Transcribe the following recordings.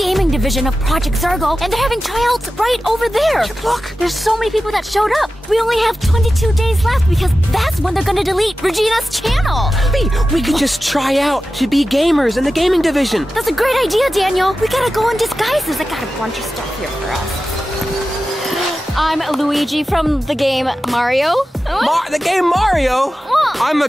gaming division of Project Zorgo, and they're having tryouts right over there. Look. There's so many people that showed up. We only have 22 days left because that's when they're gonna delete Regina's channel. Hey, we could just try out to be gamers in the gaming division. That's a great idea, Daniel. We gotta go in disguises. I got a bunch of stuff here for us. I'm Luigi from the game Mario. Mar the game Mario. What? I'm a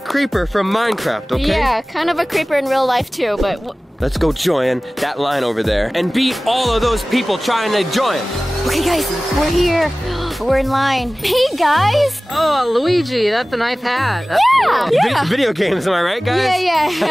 creeper from Minecraft, okay? Yeah, kind of a creeper in real life too, but w- Let's go join that line over there and beat all of those people trying to join. okay, guys, we're here. We're in line. Hey, guys. Oh, Luigi, that's a nice hat. That's Yeah, cool. yeah. Vi- video games, am I right, guys? Yeah, yeah,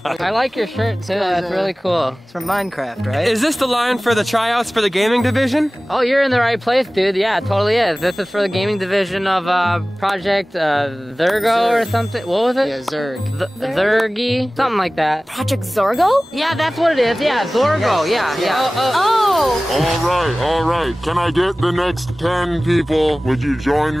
yeah. I like your shirt too. That's really cool. It's from Minecraft, right? Is this the line for the tryouts for the gaming division? Oh, you're in the right place, dude. Yeah, it totally is. This is for the gaming division of uh, Project uh, Zergo or something. What was it? yeah, Zerg. Th- Zergy, something like that. Project Zorgo? Yeah, that's what it is. Yeah, Zorgo. Yeah, yeah. Oh, oh. oh, All right, all right. Can I get the next 10 people? Would you join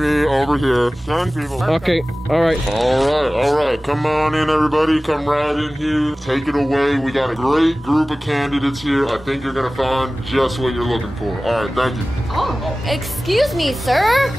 me over here? 10 people. Okay, all right. All right, all right. Come on in, everybody. Come right in here. Take it away. We got a great group of candidates here. I think you're going to find just what you're looking for. All right, thank you. oh, excuse me, sir.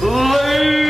Ladies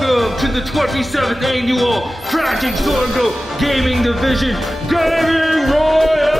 welcome to the 27th annual Project Zorgo Gaming Division Gaming Royale!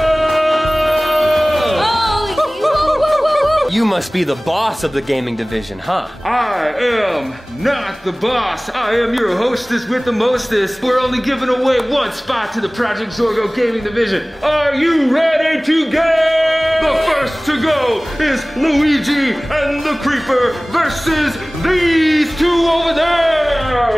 Oh. You must be the boss of the gaming division, huh? I am not the boss. I am your hostess with the mostest. We're only giving away one spot to the Project Zorgo Gaming Division. Are you ready to go? The first to go is Luigi and the Creeper versus these two over there.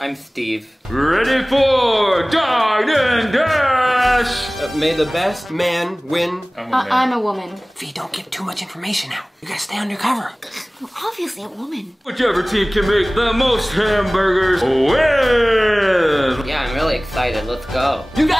I'm Steve. Ready for Dine and Dash! Uh, may the best man win. Uh, I'm a woman. V, don't give too much information out. You gotta stay undercover. Well, obviously a woman. Whichever team can make the most hamburgers wins! Yeah, I'm really excited. Let's go. You guys